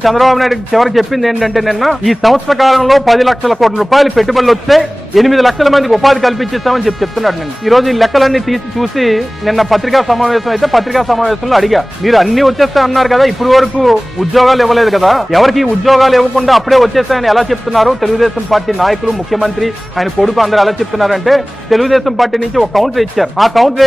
చంద్రబాబు నాయుడు చివరికి చెప్పింది ఏంటంటే నిన్న ఈ సంవత్సర కాలంలో పది లక్షల కోట్ల రూపాయలు పెట్టుబడులు వస్తే ఎనిమిది లక్షల మందికి ఉపాధి కల్పించిస్తామని చెప్పి చెప్తున్నాడు నేను ఈ రోజు ఈ లెక్కలన్నీ తీసి చూసి నిన్న పత్రికా సమావేశం అయితే పత్రికా సమావేశంలో అడిగా. మీరు అన్ని వచ్చేస్తా అన్నారు కదా ఇప్పటి వరకు ఉద్యోగాలు ఇవ్వలేదు కదా. ఎవరికి ఉద్యోగాలు ఇవ్వకుండా అప్పుడే వచ్చేస్తాయని ఎలా చెప్తున్నారు? తెలుగుదేశం పార్టీ నాయకులు ముఖ్యమంత్రి ఆయన కొడుకు అందరూ ఎలా చెప్తున్నారంటే తెలుగుదేశం పార్టీ నుంచి ఒక కౌంటర్ ఇచ్చారు. ఆ కౌంటర్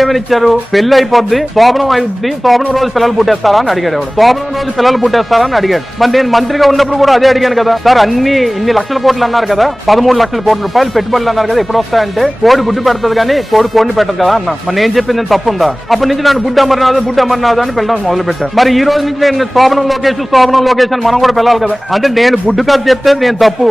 ఏమని ఇచ్చారు? పెళ్ళి అయిపోద్ది శోభనం అయిద్ది శోభనం రోజు పిల్లలు పుట్టేస్తారా అని అడిగాడు ఎవడు. శోభనం రోజు పిల్లలు పుట్టేస్తారా అని అడిగాడు. మరి నేను మంత్రిగా ఉన్నప్పుడు కూడా అదే అడిగాను కదా. సార్ అన్ని ఇన్ని లక్షల కోట్లు అన్నారు కదా పదమూడు లక్షల కోట్ల రూపాయలు పెట్టుబడి పెట్టుబడులు అన్నారు కదా ఎప్పుడు వస్తాయంటే కోడి గుడ్డు పెడతది కానీ కోడి కోడిని పెట్టదు కదా అన్న. మరి నేను చెప్పింది నేను తప్పు ఉందా అప్పటి నుంచి నన్ను గుడ్డు అమర్నాథ్ గుడ్డు అమర్నాథ్ అని పిల్లడం మొదలు పెట్టాను మరి ఈ రోజు నుంచి నేను శోభనం లోకేష్ శోభనం లోకేష్ అని మనం కూడా పిల్లలు కదా. అంటే నేను గుడ్డు కథ చెప్తే నేను తప్పు.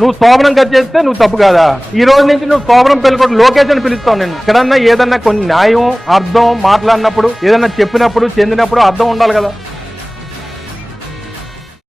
నువ్వు శోభనం కథ చేస్తే నువ్వు తప్పు కాదా? ఈ రోజు నుంచి నువ్వు శోభనం పెళ్ళికొట్టు లోకేష్ అని పిలుస్తావు నేను ఎక్కడన్నా ఏదన్నా కొన్ని న్యాయం అర్థం మాట్లాడినప్పుడు ఏదన్నా చెప్పినప్పుడు చెందినప్పుడు అర్థం ఉండాలి కదా.